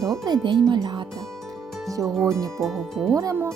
Добрий день, малята! Сьогодні поговоримо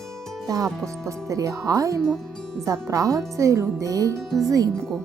та поспостерігаємо за працею людей взимку.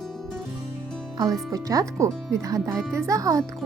Але спочатку відгадайте загадку.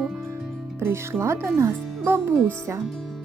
Прийшла до нас бабуся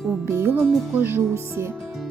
у білому кожусі,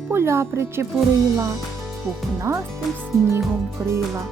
поля причепурила, пухнастим снігом крила.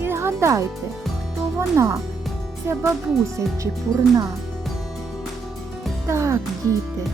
Відгадайте, хто вона, ця бабуся чепурна. Так, діти,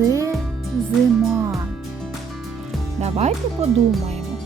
це зима. Давайте подумаємо,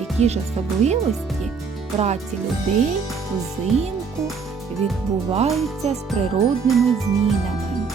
які ж особливості праці людей взимку відбуваються з природними змінами.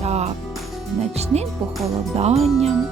Так, значним похолоданням,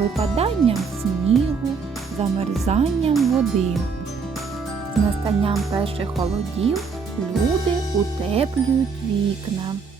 випаданням снігу, замерзанням води. З настанням перших холодів люди утеплюють вікна.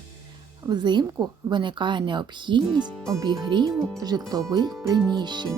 Взимку виникає необхідність обігріву житлових приміщень,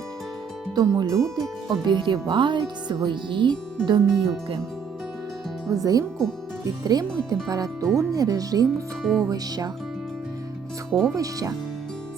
тому люди обігрівають свої домівки. Взимку підтримують температурний режим у сховищах. Сховища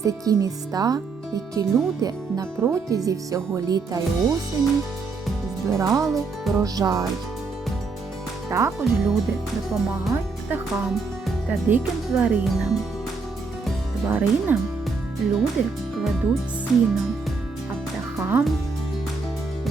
це ті міста, які люди на протязі всього літа і осені збирали врожай. Також люди допомагають птахам та диким тваринам. Тваринам люди кладуть сіно, а птахам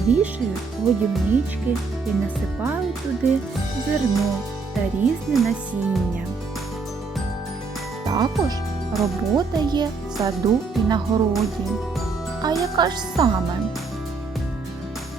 вішають годівнички і насипають туди зерно та різне насіння. Також робота є в саду і на городі. А яка ж саме?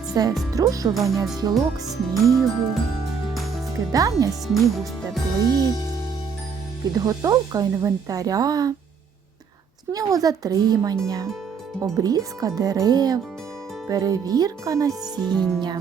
Це струшування з гілок снігу, скидання снігу з теплиць, підготовка інвентаря, снігозатримання, обрізка дерев, перевірка насіння.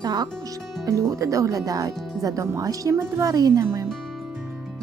Також люди доглядають за домашніми тваринами.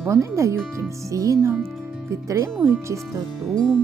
Вони дають їм сіно, підтримують чистоту,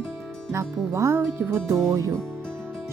напувають водою,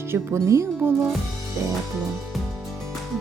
щоб у них було тепло.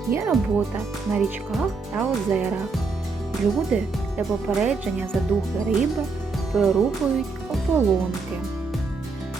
Є робота на річках та озерах. Люди для попередження задухи риби прорубують ополонки.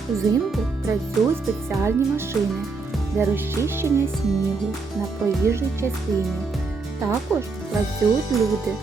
Взимку працюють спеціальні машини для розчищення снігу на проїжджій частині. Також працюють люди.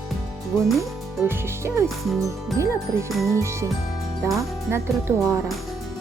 Вони розчищають сніг біля приміщень та на тротуарах.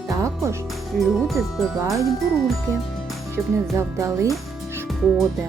Також люди збивають бурульки, щоб не завдали шкоди.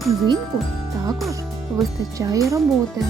Взимку також вистачає роботи.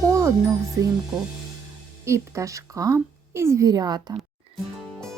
Холодно взимку. І пташкам, і звірятам.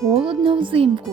Холодно взимку.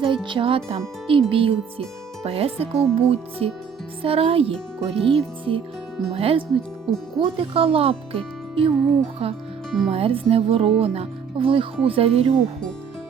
Зайчатам і білці, песика в будці, в сараї корівці, мерзнуть у котика лапки і вуха, мерзне ворона в лиху завірюху,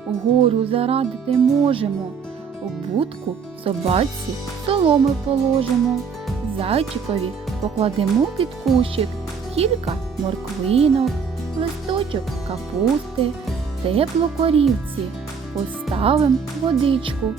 горю зарадити можемо, у будку собаці соломи положимо, зайчикові покладемо під кущик кілька морквинок, листочок капусти, тепло корівці, поставим водичку,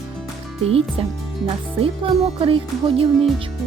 птицям насиплемо крих в годівничку.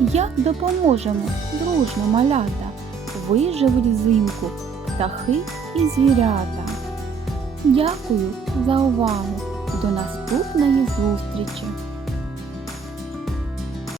Як допоможемо дружно малята, виживуть взимку птахи і звірята. Дякую за увагу! До наступної зустрічі!